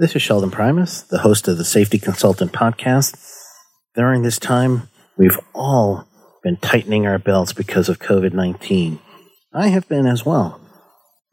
This is Sheldon Primus, the host of the Safety Consultant Podcast. During this time, we've all been tightening our belts because of COVID 19. I have been as well.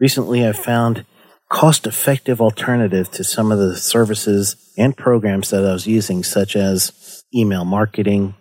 Recently, I've found cost effective alternative to some of the services and programs that I was using, such as email marketing,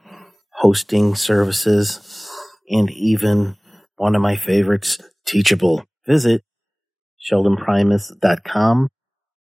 hosting services, and even one of my favorites, Teachable. Visit sheldonprimus.com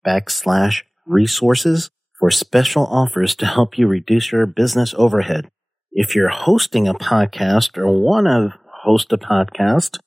backslash resources for special offers to help you reduce your business overhead. If you're hosting a podcast or want to host a podcast,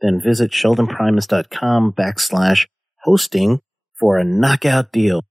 then visit sheldonprimus.com backslash hosting for a knockout deal.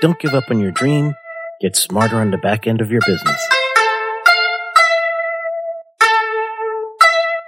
Don't give up on your dream. Get smarter on the back end of your business.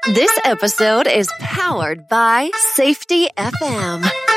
This episode is powered by Safety FM.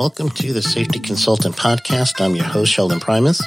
Welcome to the Safety Consultant Podcast. I'm your host, Sheldon Primus.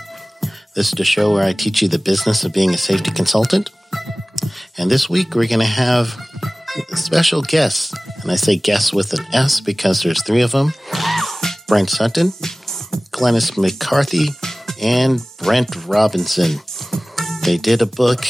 This is the show where I teach you the business of being a safety consultant. And this week we're going to have special guests. And I say guests with an S because there's three of them Brent Sutton, Glynis McCarthy, and Brent Robinson. They did a book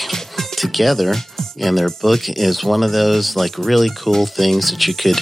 together, and their book is one of those like really cool things that you could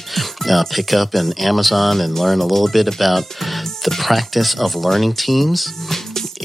uh, pick up in Amazon and learn a little bit about the practice of learning teams.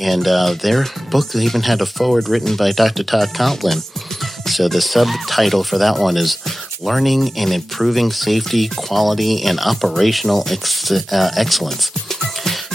And uh, their book even had a forward written by Dr. Todd Conklin. So the subtitle for that one is Learning and Improving Safety, Quality, and Operational Ex- uh, Excellence.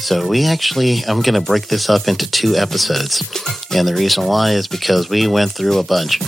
So we actually, I'm going to break this up into two episodes. And the reason why is because we went through a bunch.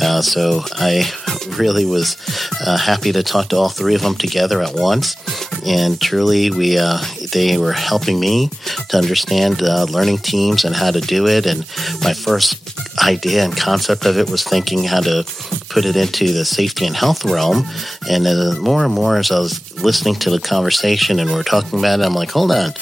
Uh, so I really was uh, happy to talk to all three of them together at once. And truly, we uh, they were helping me to understand uh, learning teams and how to do it. And my first idea and concept of it was thinking how to put it into the safety and health realm. And then more and more as I was listening to the conversation and we are talking about it, I'm like, hold on,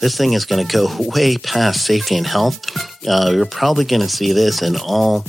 this thing is going to go way past safety and health. Uh, you're probably going to see this in all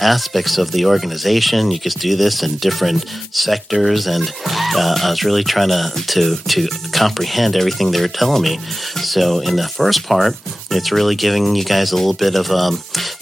aspects of the organization. You could do this in different sectors, and uh, I was really trying to, to to comprehend everything they were telling me. So, in the first part, it's really giving you guys a little bit of um,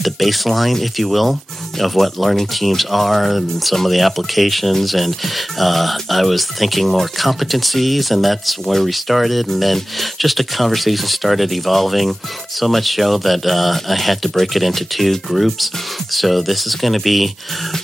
the baseline, if you will, of what learning teams are and some of the applications. And uh, I was thinking more competencies, and that's where we started. And then just a conversation started evolving so much so that uh, I had to break it into two groups. So this is going to be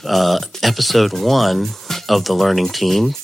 uh, episode one of the learning team.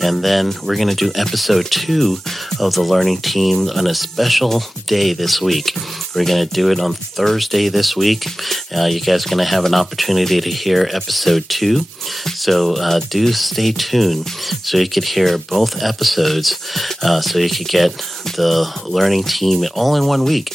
And then we're going to do episode two of the learning team on a special day this week. We're going to do it on Thursday this week. Uh, you guys are going to have an opportunity to hear episode two. So uh, do stay tuned so you could hear both episodes uh, so you could get the learning team all in one week.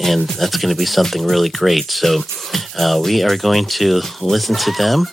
And that's going to be something really great. So uh, we are going to listen to them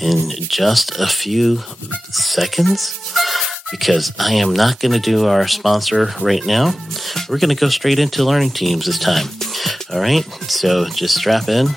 in just a few seconds because I am not going to do our sponsor right now. We're going to go straight into learning teams this time. All right, so just strap in.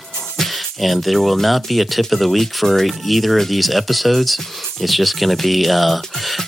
And there will not be a tip of the week for either of these episodes. It's just going to be uh,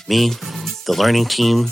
me, the learning team,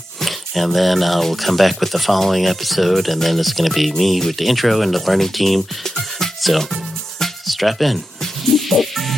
and then uh, we'll come back with the following episode. And then it's going to be me with the intro and the learning team. So strap in.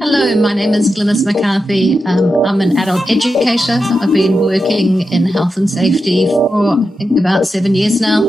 Hello, my name is Glynis McCarthy. Um, I'm an adult educator. I've been working in health and safety for I think about seven years now.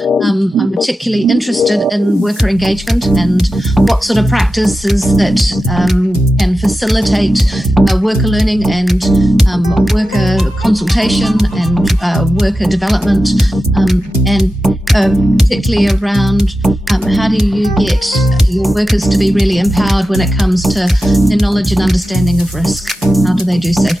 Um, I'm particularly interested in worker engagement and what sort of practices that um, can facilitate uh, worker learning and um, worker consultation and uh, worker development, um, and uh, particularly around um, how do you get your workers to be really empowered when it comes to their knowledge and understanding of risk? How do they do safe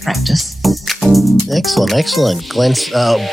practice? Excellent, excellent. Glenn, uh,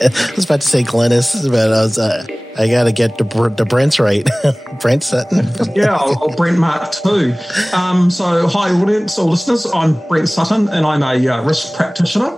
I was about to say Glynis, but I was. Uh, I got to get the, the Brent's right. Brent Sutton. yeah, I'll, I'll, Brent Mark too. Um, so, hi, audience or listeners. I'm Brent Sutton, and I'm a uh, risk practitioner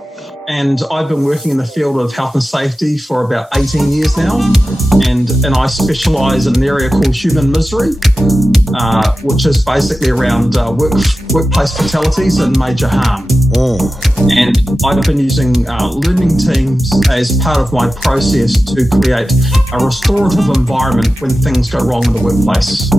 and I've been working in the field of health and safety for about 18 years now. And, and I specialize in an area called human misery, uh, which is basically around uh, work, workplace fatalities and major harm. Mm. And I've been using uh, learning teams as part of my process to create a restorative environment when things go wrong in the workplace.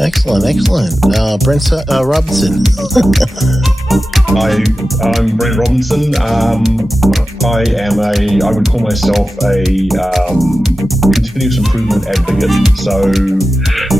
Excellent, excellent. Uh, Brent uh, Robinson. Hi, I'm Brent Robinson. Um, I am a, I would call myself a um, continuous improvement advocate, so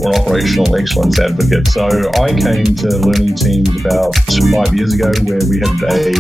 or operational excellence advocate. So I came to Learning Teams about five years ago, where we had a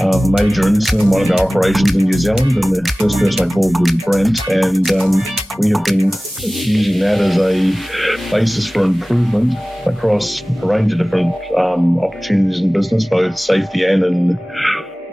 um, major incident in one of our operations in New Zealand, and the first person I called was Brent, and um, we have been using that as a basis for improvement across a range of different um, opportunities in business, both safety and in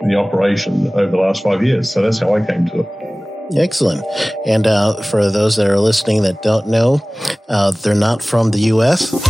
the operation over the last five years. So that's how I came to it. Excellent. And uh, for those that are listening that don't know, uh, they're not from the U.S.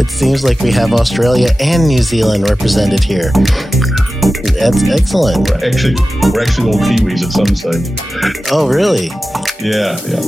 it seems like we have Australia and New Zealand represented here. That's excellent. We're actually, we're actually all Kiwis at some stage. Oh, really? Yeah, yeah.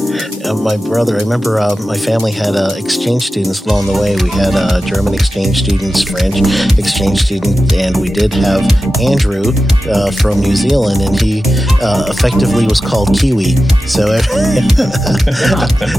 Uh, my brother, I remember uh, my family had uh, exchange students along the way. We had uh, German exchange students, French exchange students, and we did have Andrew uh, from New Zealand, and he uh, effectively was called Kiwi. So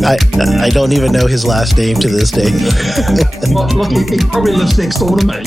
I, I don't even know his last name to this day. well, look, he, probably lives next door to me.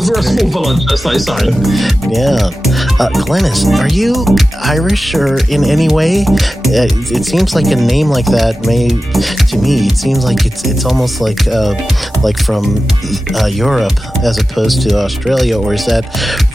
we're a small village, as they say. Yeah. Glynis, are you Irish or in any way? Uh, it seems like a name like that may, to me, it seems like it's it's almost like uh, like from uh, Europe as opposed to Australia, or is that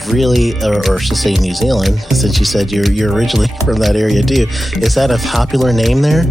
really, or, or should say New Zealand, since you said you're you're originally from that area too? Is that a popular name there?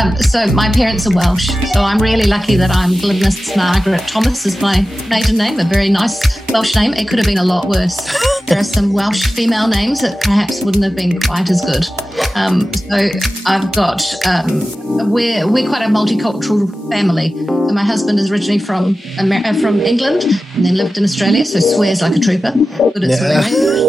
Um, so my parents are Welsh, so I'm really lucky that I'm Glynis Margaret Thomas is my maiden name, a very nice Welsh name. It could have been a lot worse. There are some Welsh female names that perhaps wouldn't have been quite as good. Um, so I've got um, we're we're quite a multicultural family. So my husband is originally from Amer- from England and then lived in Australia, so swears like a trooper. Good at yeah. swearing.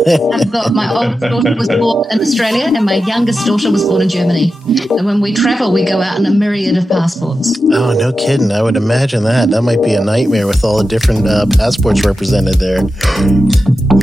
I've got my oldest daughter was born in Australia and my youngest daughter was born in Germany. And when we travel, we go out in a myriad of passports. Oh, no kidding! I would imagine that that might be a nightmare with all the different uh, passports represented there.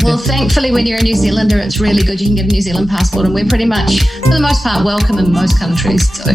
Well, thankfully, when you're a New Zealander, it's really good. You can get a New Zealand passport, and we're pretty much, for the most part, welcome in most countries. So,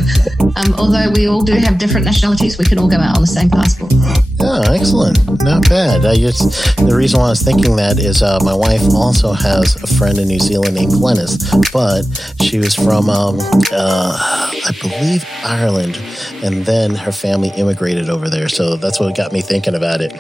um, although we all do have different nationalities, we can all go out on the same passport. Oh, excellent! Not bad. I just the reason why I was thinking that is uh, my wife also has a friend in New Zealand named Glennis, but she was from, um, uh, I believe, Ireland, and then her family immigrated over there. So that's what got me thinking about it.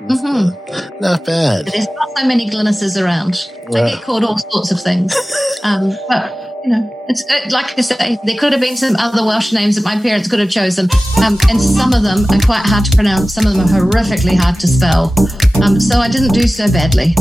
Mm-hmm. Not bad. There's not so many Glynises around. I get called all sorts of things. Um, but you know, it's uh, like I say, there could have been some other Welsh names that my parents could have chosen, um, and some of them are quite hard to pronounce. Some of them are horrifically hard to spell. Um, so I didn't do so badly.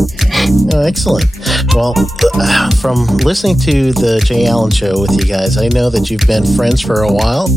Oh, excellent. Well, uh, from listening to the Jay Allen show with you guys, I know that you've been friends for a while.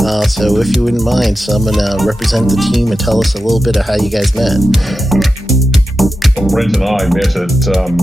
Uh, so if you wouldn't mind, someone uh, represent the team and tell us a little bit of how you guys met. Brent and I met at um,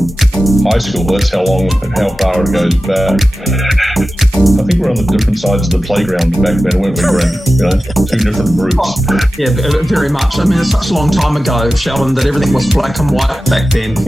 high school. That's how long, how far it goes back. I think we're on the different sides of the playground back then, weren't we, Brent? You know, two different groups. Oh, yeah, very much. I mean, it's such a long time ago, Sheldon, that everything was black and white back then.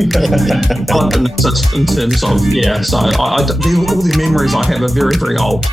in terms of, yeah, so I, I, all the memories I have are very, very old.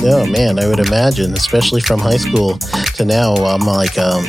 No, man, I would imagine, especially from high school to now. I'm like, um,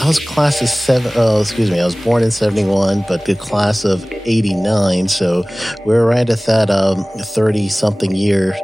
I was class of seven. Oh, excuse me. I was born in '71, but the class of '89. So we're right at that um, thirty-something year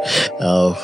uh,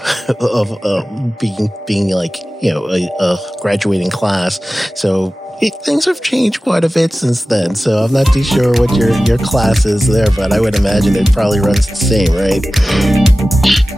of uh, being being like you know a, a graduating class. So things have changed quite a bit since then. So I'm not too sure what your your class is there, but I would imagine it probably runs the same, right?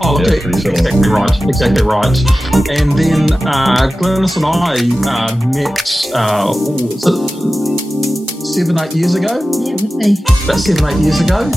Oh, yeah, exactly right, exactly right. And then uh, Glynis and I uh, met uh, seven, eight years ago. Yeah, would be. About seven, eight years ago,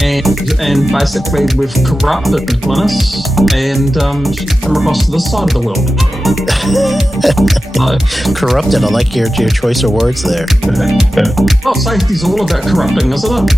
and and basically we've corrupted Glynis, and um, she's come across to this side of the world. so, Corrupted. I like your, your choice of words there. well, safety's all about corrupting, isn't it?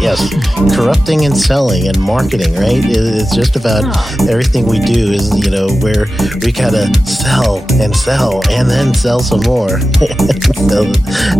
Yes. Corrupting and selling and marketing, right? It's just about everything we do is, you know, where we got to sell and sell and then sell some more. so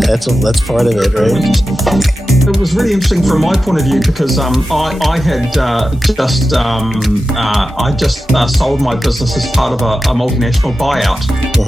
that's, that's part of it, right? It was really interesting from my point of view because um, I, I had uh, just um, uh, I just uh, sold my business as part of a, a multinational buyout,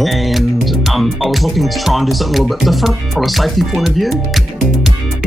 and um, I was looking to try and do something a little bit different from a safety point of view.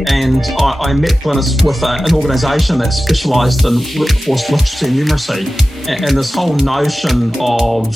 And I, I met Glynis with a, an organisation that specialised in workforce literacy and numeracy, and, and this whole notion of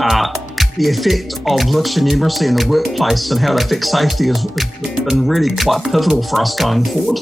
uh, the effect of literacy and numeracy in the workplace and how it affects safety has been really quite pivotal for us going forward.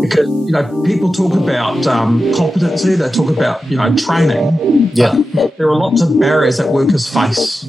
Because you know people talk about um, competency, they talk about you know training. Yeah. There are lots of barriers that workers face,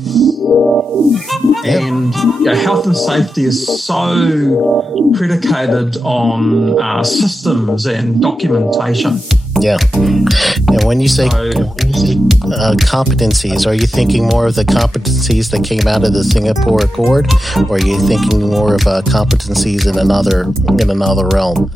and you know, health and safety is so predicated on uh, systems and documentation. Yeah. And when you say So, uh, competencies, are you thinking more of the competencies that came out of the Singapore Accord, or are you thinking more of uh, competencies in another in another realm?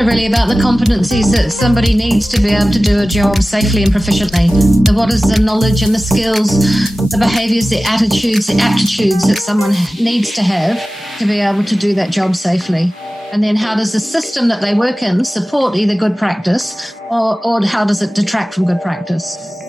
really about the competencies that somebody needs to be able to do a job safely and proficiently. So, what is the knowledge and the skills, the behaviors, the attitudes, the aptitudes that someone needs to have to be able to do that job safely? And then, how does the system that they work in support either good practice or, or how does it detract from good practice?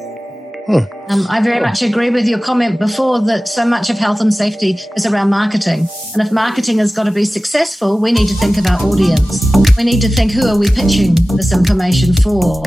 Um, I very much agree with your comment before that so much of health and safety is around marketing. And if marketing has got to be successful, we need to think of our audience. We need to think who are we pitching this information for,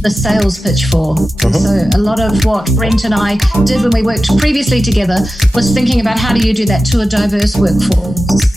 the sales pitch for. So a lot of what Brent and I did when we worked previously together was thinking about how do you do that to a diverse workforce.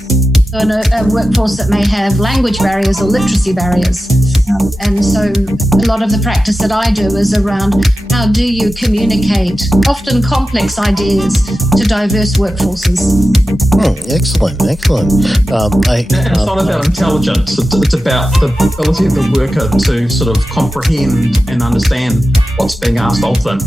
So in a, a workforce that may have language barriers or literacy barriers. And so a lot of the practice that I do is around how do you communicate often complex ideas to diverse workforces. Hmm, excellent, excellent. Um, I, And it's um, not about intelligence. It's, it's about the ability of the worker to sort of comprehend and understand what's being asked of them.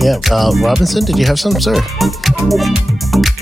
Yeah, uh, Robinson, did you have some, sir?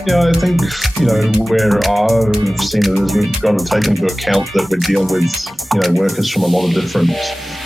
Yeah, I think you know where I've seen it is we've got to take into account that we're dealing with you know workers from a lot of different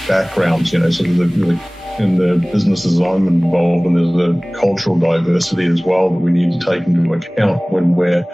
backgrounds. You know, so the, the in the businesses I'm involved in, there's a cultural diversity as well that we need to take into account when we're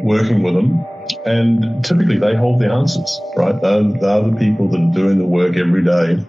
working with them. And typically, they hold the answers, right? They're, they're the people that are doing the work every day.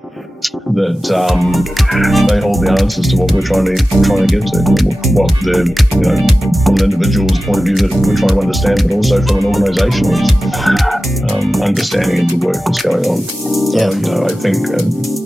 That um, they hold the answers to what we're trying to trying to get to, what the you know from an individual's point of view that we're trying to understand, but also from an organisational um, understanding of the work that's going on. So, Yeah. you know, I think, um,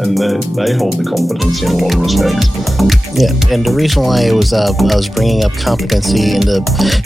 and they, they hold the competency in a lot of respects. Yeah, and the reason why I was uh, I was bringing up competency in the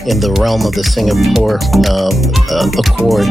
in the realm of the Singapore um, uh, Accord,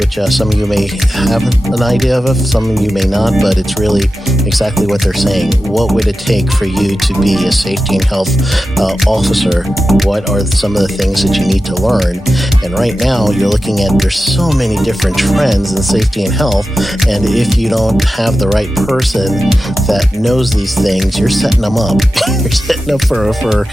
which uh, some of you may have an idea of, some of you may not, but it's really exactly what they're saying. What would it take for you to be a safety and health uh, officer? What are some of the things that you need to learn? And right now, you're looking at there's so many different trends in safety and health, and if you don't have the right person that knows these things, you're setting them up. you're setting up for for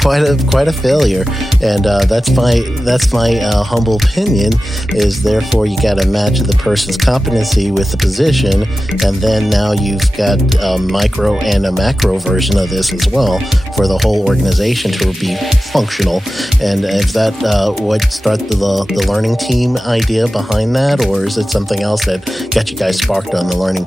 quite a quite a failure, and uh, that's my that's my uh, humble opinion. Is therefore you got to match the person's competency with the position, and then now you've got a micro and a macro version of this as well for the whole organization to be functional. And is that uh, what start the the learning team idea behind that, or is it something else that got you guys sparked on the learning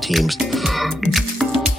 teams?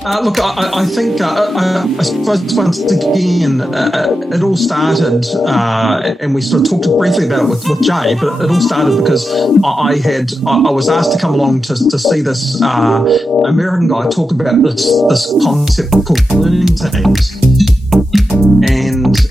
Uh, look, I, I think, uh, I, I suppose once again, uh, it all started, uh, and we sort of talked briefly about it with, with Jay, but it all started because I I had, I, was asked to come along to, to see this uh, American guy talk about this, this concept called learning teams.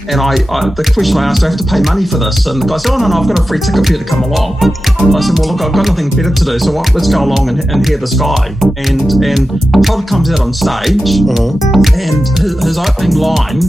And and I, I the question I asked, do I have to pay money for this? And the guy said, oh no, no, I've got a free ticket for you to come along. I said, well look, I've got nothing better to do, so what, let's go along and, and hear this guy. And and Todd comes out on stage, uh-huh. and his, his opening line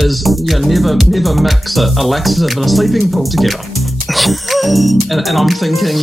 is you know never never mix a, a laxative and a sleeping pill together. and, and I'm thinking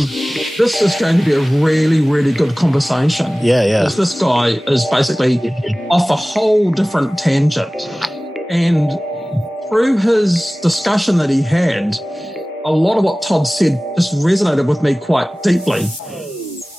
this is going to be a really really good conversation. Yeah, yeah. Because this guy is basically off a whole different tangent, and through his discussion that he had, a lot of what Todd said just resonated with me quite deeply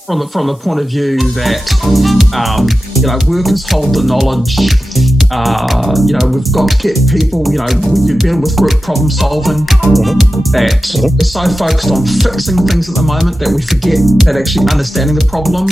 from the, from the point of view that um, you know workers hold the knowledge. Uh, you know we've got to get people. You know do better with group problem solving. That we're so focused on fixing things at the moment that we forget that actually understanding the problem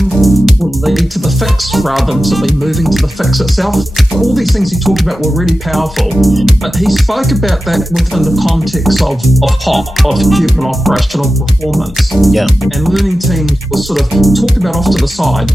will lead to the fix rather than simply moving to the fix itself. All these things he talked about were really powerful, but he spoke about that within the context of of HOP, of human operational performance Yeah. and learning teams was sort of talked about off to the side.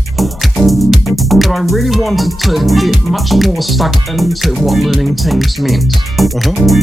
But I really wanted to get much more stuck into what learning teams meant.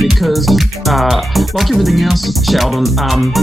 Because, uh, like everything else, Sheldon, um,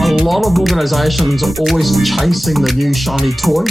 a lot of organizations are always chasing the new shiny toy.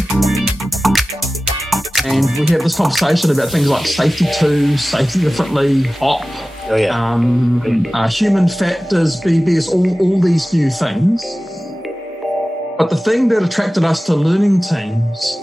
And we have this conversation about things like safety two, safety differently, HOP, Oh, yeah. um, uh, human factors, BBS, all, all these new things. But the thing that attracted us to learning teams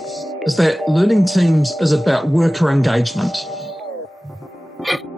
is that learning teams is about worker engagement.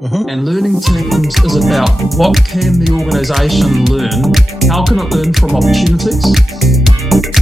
Mm-hmm. And learning teams is about what can the organisation learn, how can it learn from opportunities,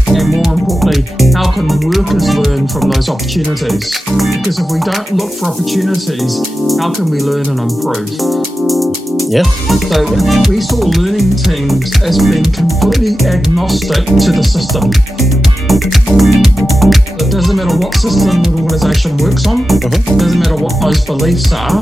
and more importantly, how can workers learn from those opportunities? Because if we don't look for opportunities, how can we learn and improve? Yeah. So we saw learning teams as being completely agnostic to the system. It doesn't matter what system the organisation works on, mm-hmm. it doesn't matter what those beliefs are.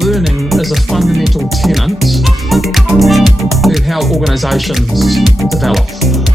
Learning is a fundamental tenet to how organisations develop.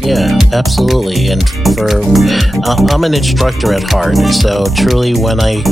Yeah, absolutely. And for uh, I'm an instructor at heart, so truly, when I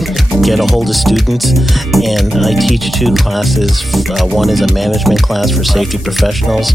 get a hold of students and I teach two classes, uh, one is a management class for safety professionals,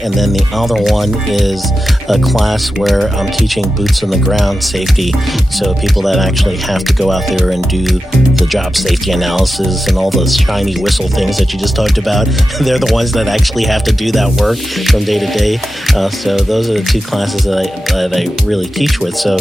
and then the other one is a class where I'm teaching boots on the ground safety. So people that actually have to go out there and do the job safety analysis and all those shiny whistle things that you just talked about, they're the ones that actually have to do that work from day to day. Uh, so those are the two classes that I, that I really teach with. So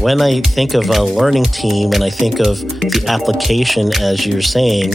when I think of a learning team and I think of the application, as you're saying,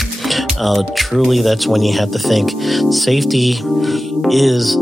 uh, truly that's when you have to think safety is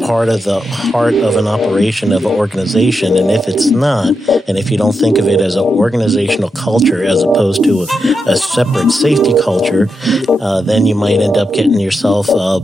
part of the heart of an operation of an organization. And if it's not, and if you don't think of it as an organizational culture as opposed to a, a separate safety culture, uh, then you might end up getting yourself a,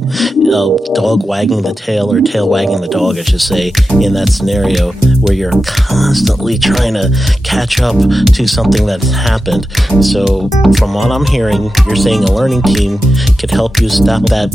a dog wagging the tail or tail wagging the dog, I should say, in that scenario where you're constantly trying to catch up to something that's happened. So, from what I'm hearing, you're saying a learning team could help you stop that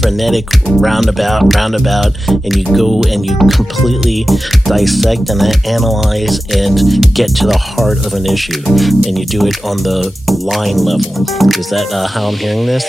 frenetic roundabout, roundabout, and you go and you completely dissect and analyze and get to the heart of an issue, and you do it on the line level. Is that uh, how I'm hearing this?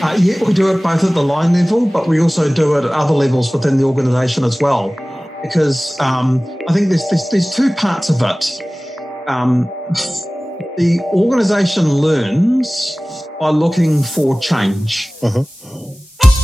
Uh, yeah, we do it both at the line level, but we also do it at other levels within the organisation as well. Because um, I think there's, there's, there's two parts of it. Um, the organisation learns by looking for change.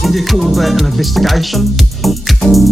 Whether you call that an investigation,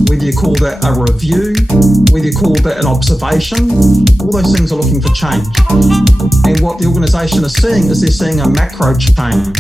whether you call that a review, whether you call that an observation, all those things are looking for change. And what the organisation is seeing is they're seeing a macro change.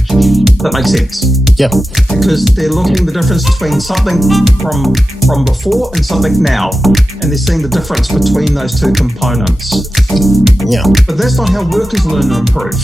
That makes sense Yeah. because they're looking the difference between something from from before and something now, and they're seeing the difference between those two components. Yeah. But that's not how workers learn to improve.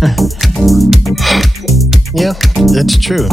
Yeah. That's true.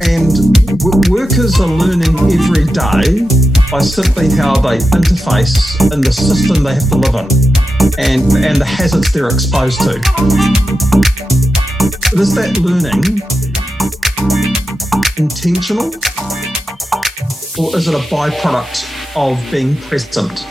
And w- workers are learning every day by simply how they interface in the system they have to live in and, and the hazards they're exposed to. But is that learning intentional or is it a byproduct of being present?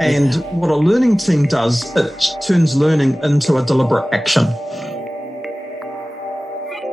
And what a learning team does, it turns learning into a deliberate action.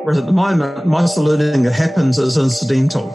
Whereas at the moment, most of the learning that happens is incidental.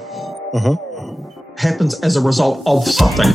Happens as a result of something.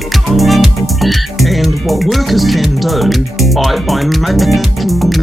And what workers can do by, by making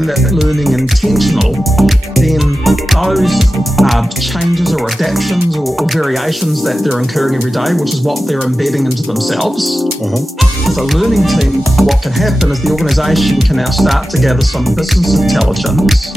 that learning intentional, then those uh, changes or adaptations or, or, variations that they're incurring every day, which is what they're embedding into themselves. Uh-huh. As a learning team, what can happen is the organisation can now start to gather some business intelligence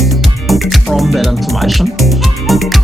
from that information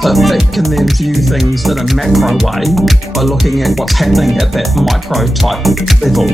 so it can then view things in a macro way by looking at what's happening at that micro type level.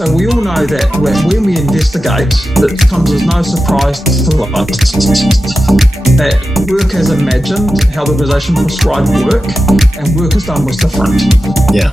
So we all know that when we investigate, it comes as no surprise to us that work as imagined, how the organisation prescribed work, and work as done was different. Yeah.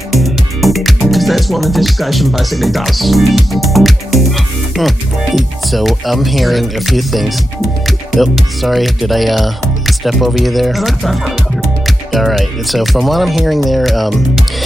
Because that's what an investigation basically does. Hmm. So I'm hearing a few things. Oh, sorry, did I uh, step over you there? All right. So from what I'm hearing there, um,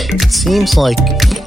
it seems like,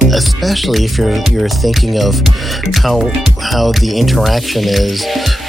especially if you're you're thinking of how how the interaction is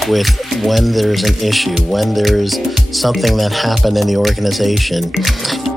with when there's an issue, when there's something that happened in the organization,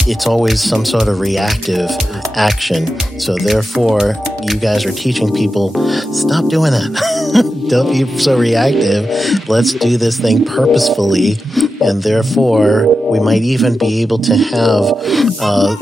it's always some sort of reactive action. So therefore, you guys are teaching people stop doing that. Don't be so reactive. Let's do this thing purposefully and therefore we might even be able to have uh,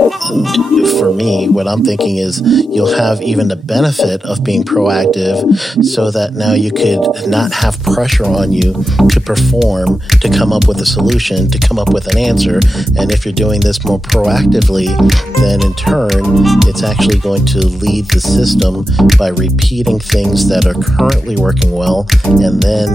for me what i'm thinking is you'll have even the benefit of being proactive so that now you could not have pressure on you to perform to come up with a solution to come up with an answer and if you're doing this more proactively then in turn it's actually going to lead the system by repeating things that are currently working well and then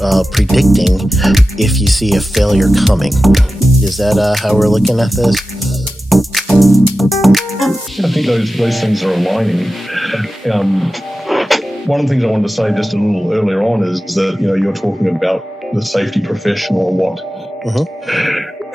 uh, predicting if you see a failure coming. Is that uh, how we're looking at this? I think those those things are aligning. Um, one of the things I wanted to say just a little earlier on is that you know you're talking about the safety professional and what uh-huh.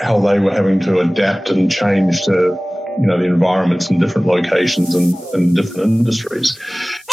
how they were having to adapt and change to you know the environments in different locations and, and different industries.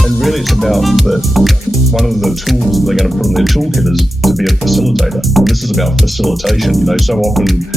And really, it's about one of the tools they're going to put in their toolkit is to be a facilitator. And this is about facilitation. You know, so often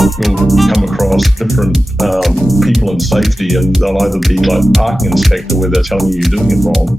we'll come across different um, people in safety, and they'll either be like parking inspector, where they're telling you you're doing it wrong,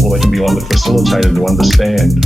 or they can be like the facilitator to understand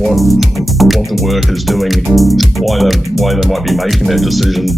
what what the work is doing, why they why they might be making that decision,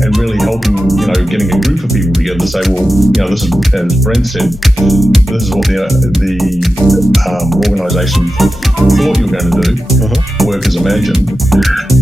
and really helping you know getting a group of people together to say, well, you know, this is as Brent said, this is what the the um, organisation thought you were going to do, uh-huh. work as imagined,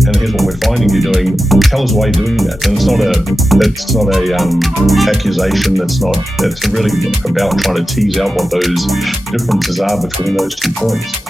and here's what we're finding you're doing. Tell us why you're doing that, and it's not a it's not a um, accusation. It's not. It's really about trying to tease out what those differences are between those two points.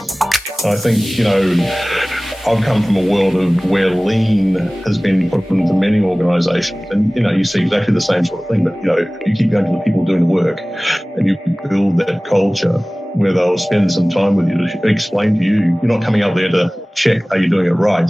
I think, you know, I've come from a world of where lean has been put into many organizations. And, you know, you see exactly the same sort of thing. But, you know, you keep going to the people doing the work and you build that culture where they'll spend some time with you to explain to you. You're not coming out there to check are you doing it right.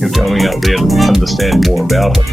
You're going out there to understand more about it.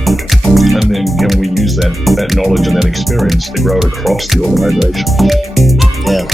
And then can we use that, that knowledge and that experience to grow it across the organization? Yeah.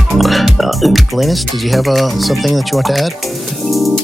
Uh, Glynis, did you have uh, something that you want to add?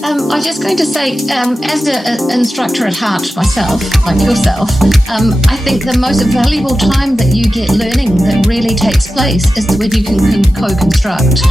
Um, I was just going to say, um, as an instructor at heart myself, like yourself, um, I think the most valuable time that you get learning that really takes place is when you can co-construct,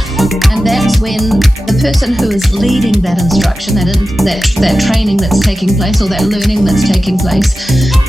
and that's when the person who is leading that instruction, that that that training that's taking place, or that learning that's taking place,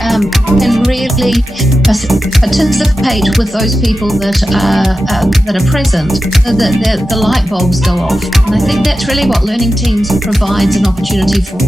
um, can really participate with those people that are uh, that are present, so that the light bulbs go off. And I think that's really what learning teams provides an opportunity for.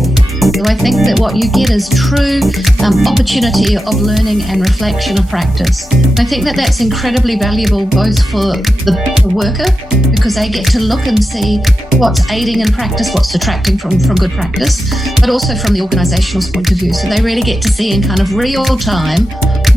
So I think that what you get is true um, opportunity of learning and reflection of practice. I think that that's incredibly valuable both for the, the worker because they get to look and see what's aiding in practice, what's detracting from, from good practice, but also from the organisational point of view. So they really get to see in kind of real time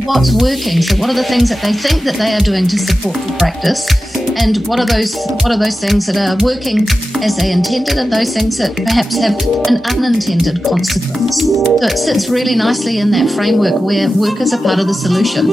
what's working. So what are the things that they think that they are doing to support the practice? And what are those what are those things that are working as they intended and those things that perhaps have an unintended consequence? So it sits really nicely in that framework where workers are part of the solution.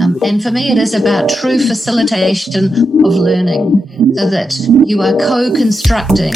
Um, and for me it is about true facilitation of learning so that you are co-constructing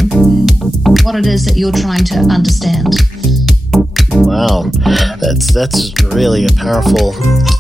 what it is that you're trying to understand. Wow, that's that's really a powerful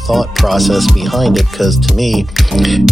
thought process behind it. Because to me,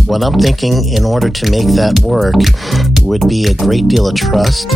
what I'm thinking, in order to make that work, would be a great deal of trust,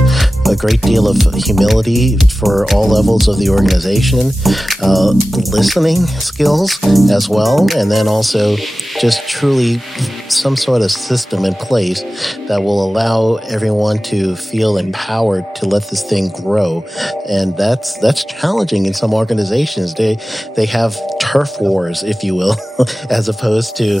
a great deal of humility for all levels of the organization, uh, listening skills as well, and then also just truly some sort of system in place that will allow everyone to feel empowered to let this thing grow. And that's that's challenging in some organizations. They they have turf wars, if you will, as opposed to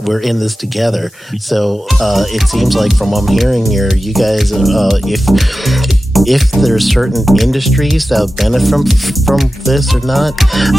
we're in this together. So uh, it seems like from what I'm hearing here, you guys, uh, if if there are certain industries that benefit from from this or not.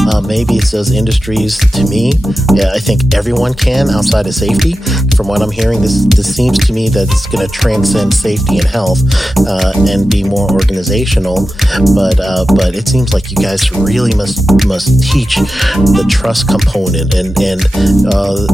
Uh, maybe it's those industries. To me, yeah, I think everyone can outside of safety. From what I'm hearing, this this seems to me that it's going to transcend safety and health uh, and be more organizational. But uh, but it seems like you guys really must must teach the trust component and and uh,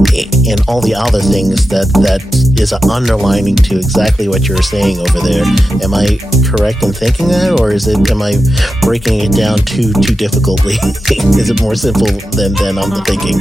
and all the other things that that is underlining to exactly what you're saying over there. Am I correct? Correct in thinking that, or is it? Am I breaking it down too too difficultly? is it more simple than than I'm thinking?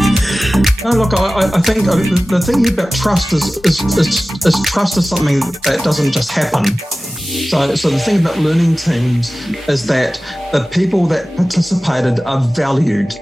No, look, I, I think uh, the thing about trust is is, is is trust is something that doesn't just happen. So, so the thing about learning teams is that the people that participated are valued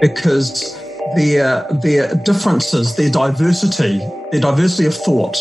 because their their differences, their diversity, their diversity of thought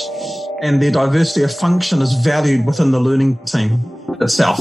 and their diversity of function is valued within the learning team itself.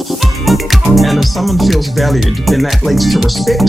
And if someone feels valued, then that leads to respect.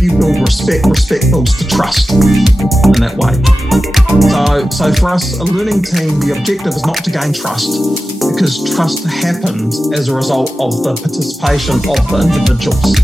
You build respect, respect builds to trust in that way. So, so for us, a learning team, the objective is not to gain trust because trust happens as a result of the participation of the individuals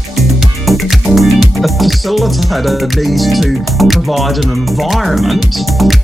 the facilitator needs to provide an environment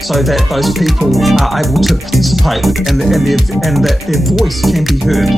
so that those people are able to participate and, and, their, and that their voice can be heard.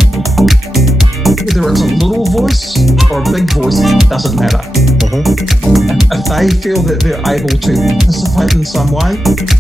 Whether it's a little voice or a big voice, doesn't matter. Mm-hmm. If they feel that they're able to participate in some way,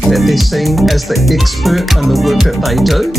that they're seen as the expert in the work that they do,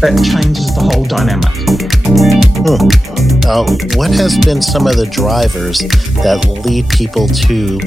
that changes the whole dynamic. Hmm. Uh, what has been some of the drivers that lead people to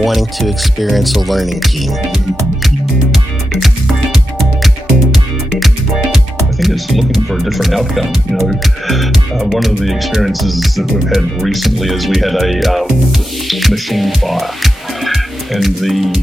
wanting to experience a learning team? I think it's looking for a different outcome. You know, uh, one of the experiences that we've had recently is we had a um, machine fire, and the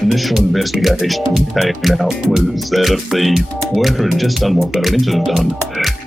initial investigation came out was that if the worker had just done what they were meant to have done,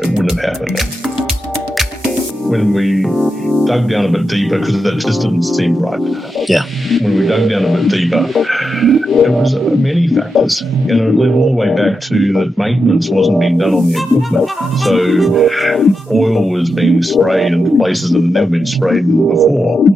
it wouldn't have happened when we dug down a bit deeper, because that just didn't seem right. Yeah. When we dug down a bit deeper, there was many factors. You know, it led all the way back to that maintenance wasn't being done on the equipment. So oil was being sprayed in places that had never been sprayed before.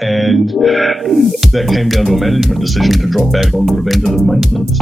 And that came down to a management decision to drop back on preventative maintenance.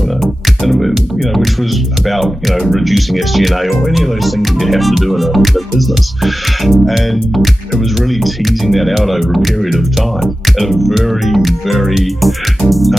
Uh, and, you know, which was about you know reducing SG&A or any of those things that you have to do in a, in a business. And it was really teasing that out over a period of time in a very, very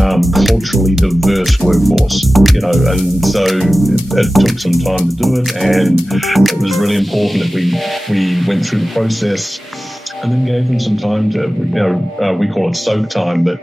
um, culturally diverse workforce. You know, and so it, it, took some time to do it, and it was really important that we we went through the process and then gave them some time to, you know, uh, we call it soak time, but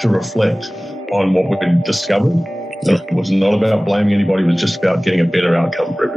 to reflect on what we'd discovered. It was not about blaming anybody. It was just about getting a better outcome for everybody.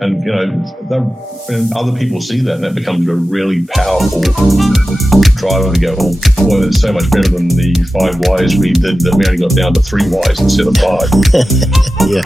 And, you know, and other people see that and that becomes a really powerful driver to go, well, boy, it's so much better than the five whys we did that we only got down to three whys instead of five. yeah.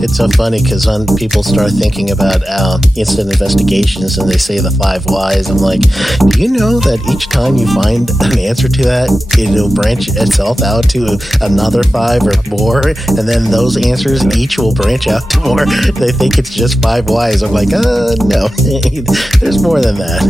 It's so funny because when people start thinking about uh, incident investigations and they say the five whys, I'm like, do you know that each time you find an answer to that, it'll branch itself out to another five or more? And then those answers each will branch out to more. They think it's just five five whys. I'm like, uh, no, there's more than that.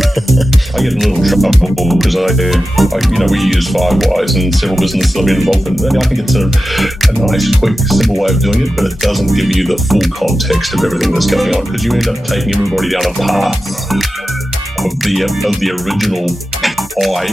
I get a little trouble because I, I, you know, we use five whys and several businesses I've been involved in. I think it's a, a nice, quick, simple way of doing it, but it doesn't give you the full context of everything that's going on because you end up taking everybody down a path of the of the original why,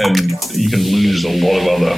and you can lose a lot of other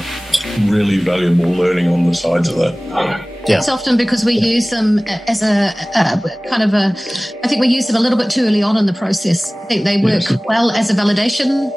really valuable learning on the sides of that. Yeah. It's often because we use them as a, a, kind of a, I think we use them a little bit too early on in the process. I think they work yes. well as a validation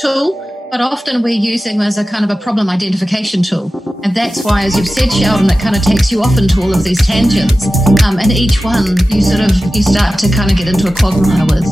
tool, but often we're using them as a kind of a problem identification tool. And that's why, as you've said, Sheldon, it kind of takes you off into all of these tangents. Um, and each one you sort of, you start to kind of get into a quagmire with.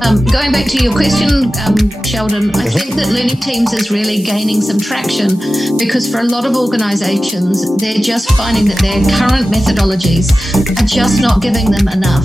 Um, going back to your question, um, Sheldon, I think that learning teams is really gaining some traction because for a lot of organizations, they're just finding that their current methodologies are just not giving them enough.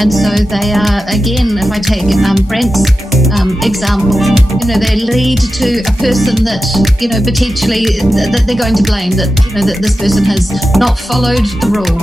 And so they are, again, if I take um, Brent's um, example, you know, they lead to a person that you know potentially that they're going to blame that you know that this person has not followed the rule.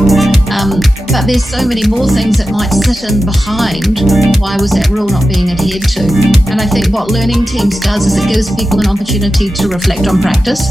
Um, but there's so many more things that might sit in behind why was that rule not being adhered to. And I think what learning teams does is it gives people an opportunity to reflect on practice.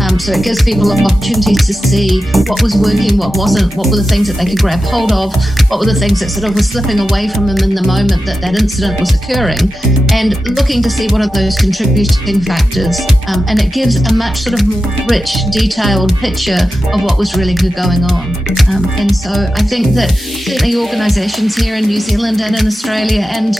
Um, so it gives people opportunities to see what was working, what wasn't, what were the things that they could grab hold of, what were the things that sort of were slipping away from them in the moment that that incident was occurring, and looking to see what are those contributing factors, um, and it gives a much sort of more rich, detailed picture of what was really going on. Um, and so I think that certainly organisations here in New Zealand and in Australia, and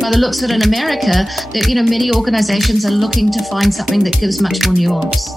by the looks of it in America, that you know many organisations are looking to find something that gives much more nuance.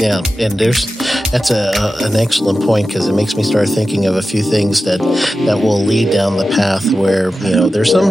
Yeah, and there's that's a, a an excellent point because it makes me start thinking of a few things that that will lead down the path where you know there's some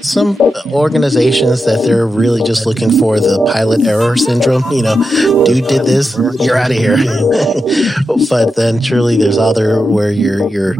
some organizations that they're really just looking for the pilot error syndrome. You know, dude did this, you're out of here. but then truly, there's other where you're you're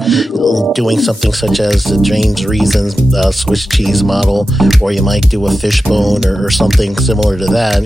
doing something such as the James Reason's uh, Swiss cheese model, or you might do a fishbone or, or something similar to that.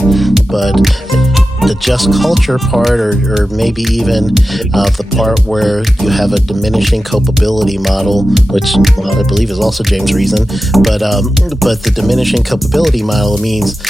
But the just culture part, or, or maybe even uh, the part where you have a diminishing culpability model, which well, I believe is also James Reason. But um, but the diminishing culpability model means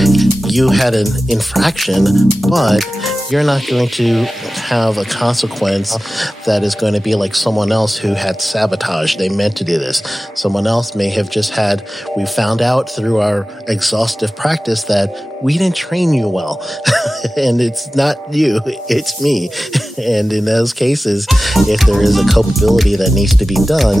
you had an infraction, but you're not going to have a consequence that is going to be like someone else who had sabotage. They meant to do this. Someone else may have just had, we found out through our exhaustive practice that we didn't train you well. and it's not you, it's me. And in those cases, if there is a culpability that needs to be done,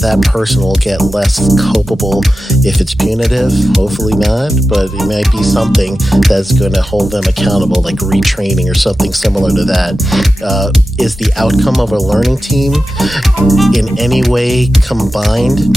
that person will get less culpable if it's punitive. Hopefully not, but it might be something that's going to hold them accountable, like retraining or something similar to that. Uh, is the outcome of a learning team in any way combined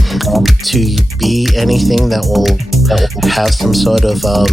to be anything that will, have some sort of um,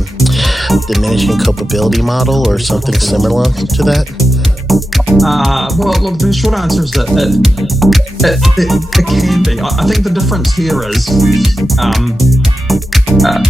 diminishing culpability model or something similar to that? Uh, well, look, the short answer is that it, it, it, it can be. I, think the difference here is um, uh,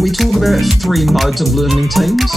we talk about three modes of learning teams.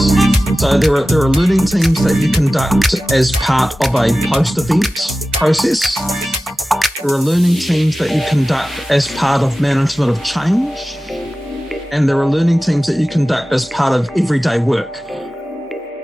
So there are there are learning teams that you conduct as part of a post-event process. There are learning teams that you conduct as part of management of change and there are learning teams that you conduct as part of everyday work.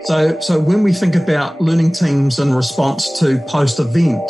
So, so when we think about learning teams in response to post event,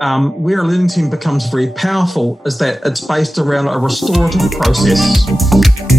um, where a learning team becomes very powerful is that it's based around a restorative process,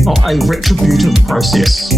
not a retributive process.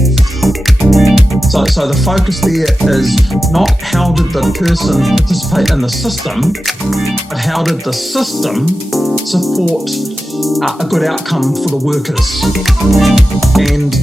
So, so the focus there is not how did the person participate in the system, but how did the system support uh, a good outcome for the workers. And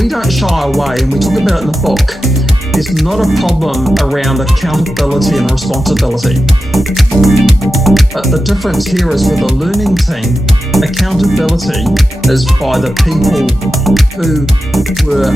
we don't shy away, and we talk about it in the book. There's not a problem around accountability and responsibility. But the difference here is with a learning team, accountability is by the people who were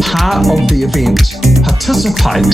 part of the event, participate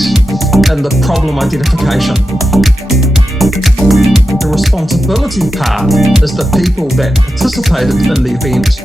in the problem identification. The responsibility part is the people that participated in the event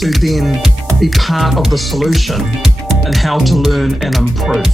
to then be part of the solution and how to learn and improve.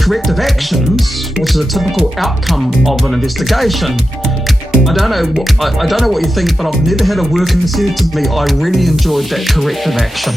Corrective actions, which is a typical outcome of an investigation, I don't know. I, I, don't know what you think, but I've never had a worker say to me, "I really enjoyed that corrective action."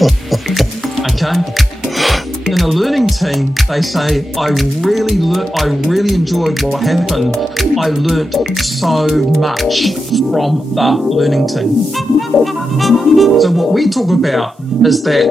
okay. in a learning team, they say, I really le- I really enjoyed what happened. I learnt so much from the learning team. So what we talk about is that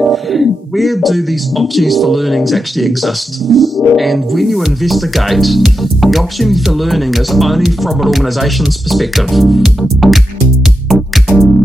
where do these opportunities for learnings actually exist? And when you investigate, the opportunity for learning is only from an organization's perspective.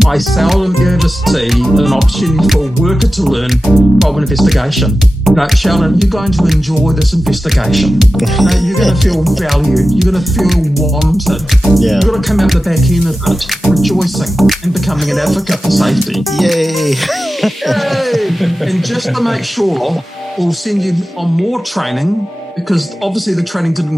I seldom ever see an opportunity for a worker to learn from an investigation. Know, Sheldon, you're going to enjoy this investigation. You're going to feel valued. You're going to feel wanted. Yeah. You're going to come out the back end of it rejoicing and becoming an advocate for safety. Yay! Yay! and just to make sure, we'll send you on more training because obviously the training didn't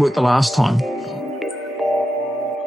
work the last time.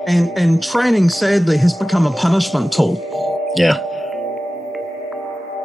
And, and training, sadly, has become a punishment tool Yeah.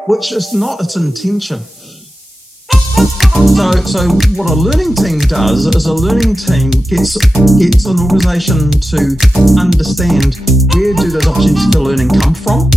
which is not its intention. So, so what a learning team does is a learning team gets gets an organisation to understand where do those opportunities for learning come from,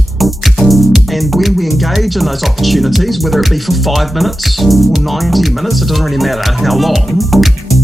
and when we engage in those opportunities, whether it be for five minutes or ninety minutes, it doesn't really matter how long.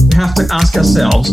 We have to ask ourselves,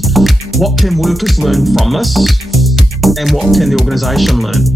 what can workers learn from this, and what can the organisation learn?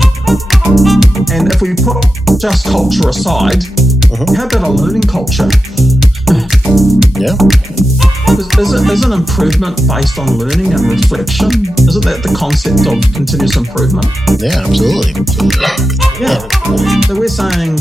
And if we put just culture aside, uh-huh. how about a learning culture? Yeah. Is, is, it, is an improvement based on learning and reflection? Isn't that the concept of continuous improvement? Yeah, absolutely. Yeah. So we're saying,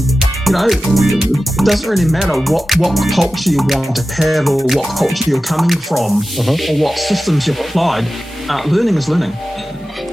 you know, it doesn't really matter what, what culture you want to have or what culture you're coming from or what systems you've applied. Uh, learning is learning.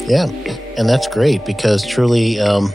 Yeah, and that's great because truly, um,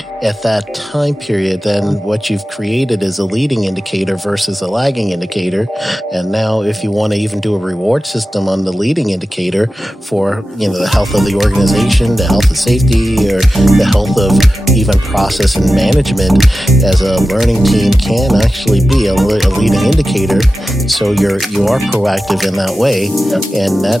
at that time period, then what you've created is a leading indicator versus a lagging indicator. And now, if you want to even do a reward system on the leading indicator for you know the health of the organization, the health of safety, or the health of even process and management, as a learning team can actually be a, a leading indicator. So you're you are proactive in that way, and that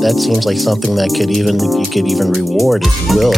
that seems like something that could even you could even reward, if you will,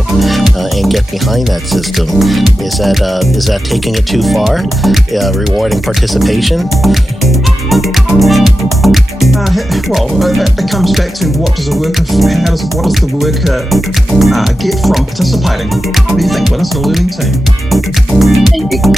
uh, and get behind that system. Is that uh, is that taking it too far? Uh, rewarding participation? Uh, well, uh, it comes back to what does a worker, how does what does the worker uh, get from participating? What do you think? What is the learning team?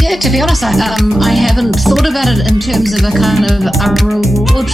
Yeah, to be honest, I, um, I haven't thought about it in terms of a kind of a reward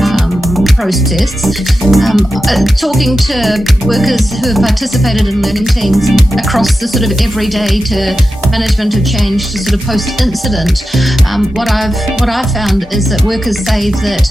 um, process. Um, uh, talking to workers who have participated in learning teams across the sort of everyday to management of change to sort of post incident, um, what I've what I've found is that workers say that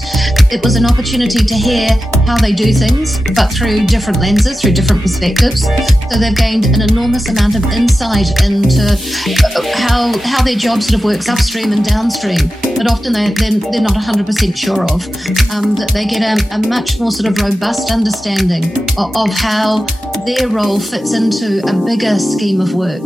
it was an opportunity to hear how they do things, but through different lenses, through different perspectives. So they've gained an enormous amount of insight into uh, how how their job sort of works upstream and downstream. But often they they're, they're not 100% sure of. Um, that they get a, a much more sort of robust understanding of, of how their role fits into a bigger scheme of work.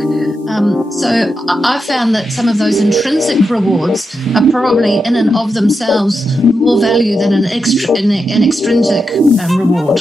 Um, so I I found that some of those intrinsic rewards are probably in and of themselves more value than an extra an, an extrinsic um, reward.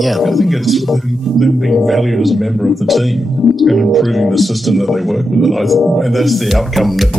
Yeah, I think it's them them being valued as a member of the team and improving the system that they work with, and, I, and that's the outcome that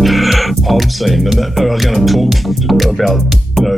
I've seen. And that I was going to talk about, you know,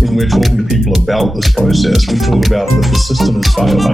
when we're talking to people about this process, we talk about that the system is failing.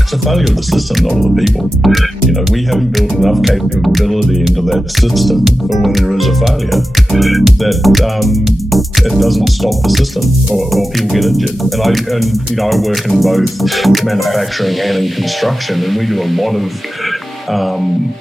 It's a failure of the system, not of the people. You know, we haven't built enough capability into that system for when there is a failure that um, it doesn't stop the system or, or people get injured. And I and you know I work in both manufacturing and in construction, and we do a lot of um,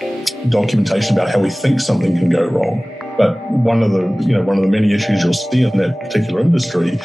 documentation about how we think something can go wrong. But one of the you know one of the many issues you'll see in that particular industry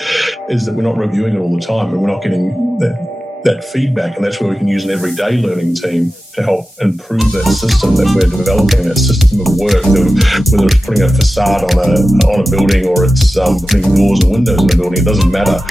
is that we're not reviewing it all the time, and we're not getting that that feedback, and that's where we can use an everyday learning team to help improve that system that we're developing, that system of work, that whether it's putting a facade on a on a building or it's um, putting doors and windows in a building, it doesn't matter.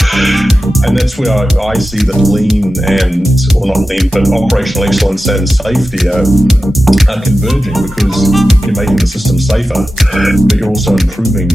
And that's where I, I see that lean and, or not lean, but operational excellence and safety are, are converging because you're making the system safer, but you're also improving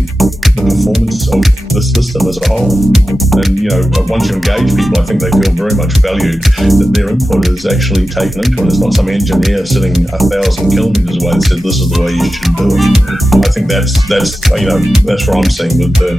the performance of the system as a whole. And you know, once you engage people, I think they feel very much valued valued, that their input is actually taken into it. It's not some engineer sitting a thousand kilometres away that said this is the way you should do it. I think that's that's you know that's what I'm seeing with the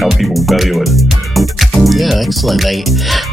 how people value it. Yeah, excellent. I,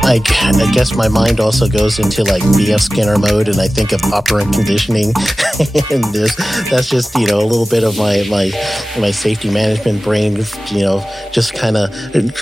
I, I guess my mind also goes into like BF Skinner mode, and I think of operant conditioning, and this that's just you know a little bit of my my my safety management brain, you know, just kind of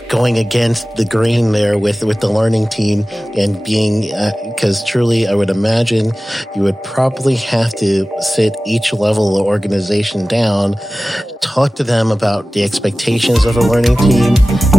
going against the grain there with with the learning team and being because uh, truly, I would imagine you would probably have to sit each level of organization down, talk to them about the expectations of a learning team,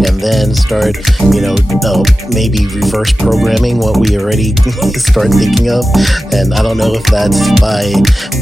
and then start you know, uh, maybe reverse programming what we already start thinking of. And I don't know if that's by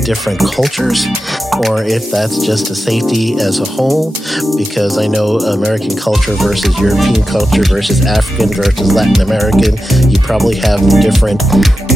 different cultures or if that's just a safety as a whole, because I know American culture versus European culture versus African versus Latin American, you probably have different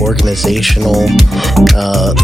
organizational, uh,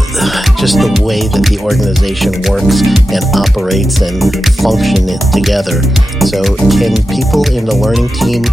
just the way that the organization works and operates and function together. So, can people in the learning team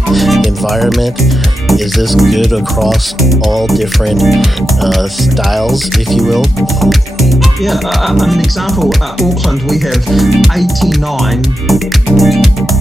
environment? Is this good across all different uh, styles, if you will? Yeah, uh, an example, at Auckland, we have 89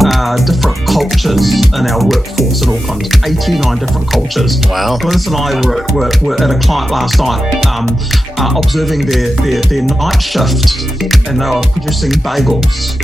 uh, different cultures in our workforce in Auckland. 89 different cultures. Wow. Glynis and I were, were, were, at a client last night um, uh, observing their, their, their night shift, and they were producing bagels.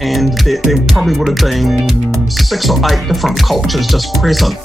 And there, there probably would have been six or eight different cultures just present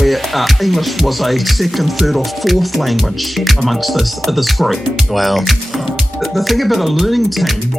where uh, English was a second, third, or fourth language amongst this uh, this group. Wow. The, the thing about a learning team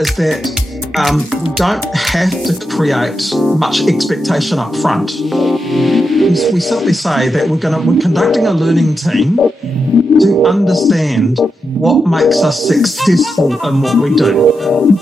is that um, we don't have to create much expectation up front. We, we simply say that we're going to we're conducting a learning team to understand what makes us successful in what we do.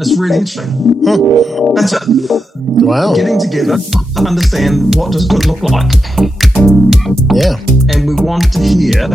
It's really interesting. That's it. Wow. Getting together to understand what does good look like. Yeah. And we want to hear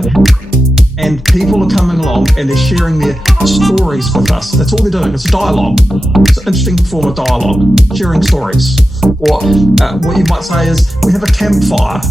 and people are coming along and they're sharing their stories with us. That's all they're doing. It's a dialogue. It's an interesting form of dialogue, sharing stories. Or uh, what you might say is we have a campfire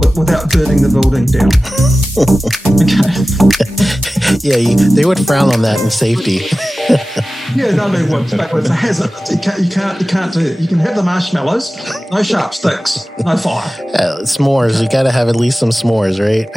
w- without burning the building down. okay. yeah, you, they would frown on that in safety. yeah, no, they would. It's a hazard. You can't, you can't, you can't do it. You can have the marshmallows, no sharp sticks, no fire. Uh, s'mores. You got to have at least some s'mores, right?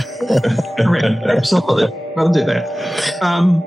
Correct. Absolutely. Got to do that. Um,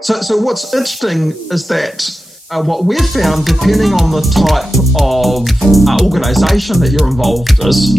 so, so what's interesting is that uh, what we've found, depending on the type of uh, organisation that you're involved is,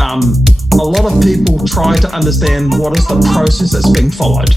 um, a lot of people try to understand what is the process that's being followed.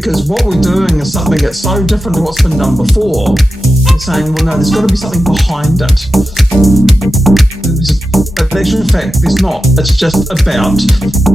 Because what we're doing is something that's so different to what's been done before. We're saying, well, no, there's got to be something behind it. But in actual fact, there's not. It's just about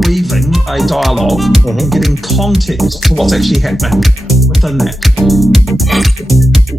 weaving a dialog mm-hmm. and getting context to what's actually happening within that.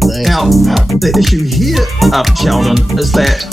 Nice. Now, the issue here, uh, Sheldon, is that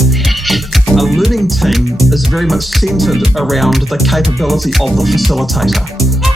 a learning team is very much centered around the capability of the facilitator.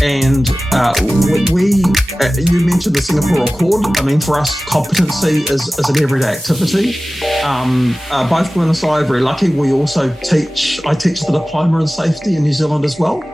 And uh, we, uh, you mentioned the Singapore Accord. I mean, for us, competency is, is an everyday activity. Um, uh, both Gwen and I are very lucky. We also teach, I teach the diploma in safety in New Zealand as well.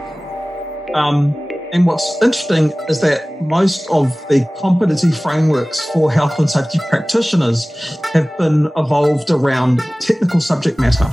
Um, and what's interesting is that most of the competency frameworks for health and safety practitioners have been evolved around technical subject matter.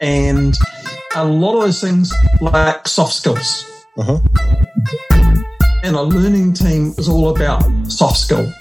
And a lot of those things lack soft skills. Uh-huh. And a learning team is all about soft skill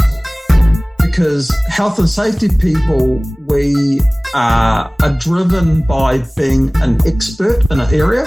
because health and safety people, we are, are driven by being an expert in an area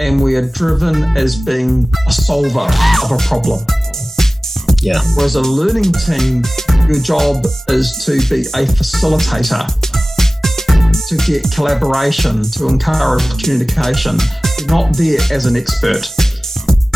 and we are driven as being a solver of a problem. Yeah. Whereas a learning team, your job is to be a facilitator, to get collaboration, to encourage communication. You're not there as an expert.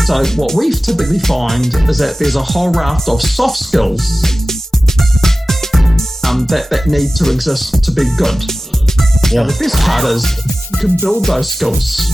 So, what we typically find is that there's a whole raft of soft skills um, that, that need to exist to be good. Yeah. The best part is you can build those skills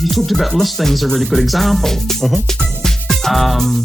you talked about listening as a really good example. Uh-huh. Um,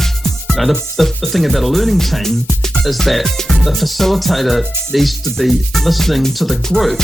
Now, the, the, the thing about a learning team is that the facilitator needs to be listening to the group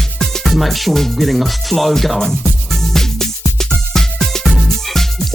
to make sure we're getting a flow going.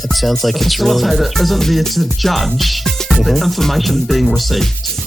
It sounds like the it's really. facilitator isn't there to judge the Mhm. information being received.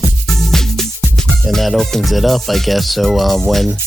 and that opens it up, I guess. So um, when,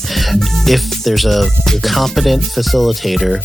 if there's a competent facilitator,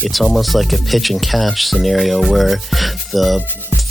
it's almost like a pitch and catch scenario where the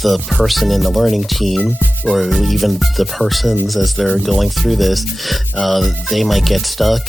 the person in the learning team, or even the persons as they're going through this, uh, they might get stuck,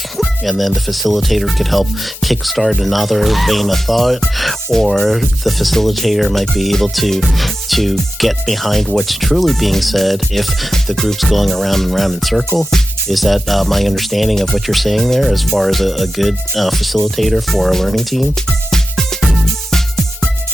and then the facilitator could help kickstart another vein of thought, or the facilitator might be able to to get behind what's truly being said if the group's going around and around in circle. Is that uh, my understanding of what you're saying there, as far as a, a good uh, facilitator for a learning team?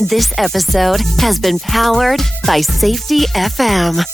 This episode has been powered by Safety FM.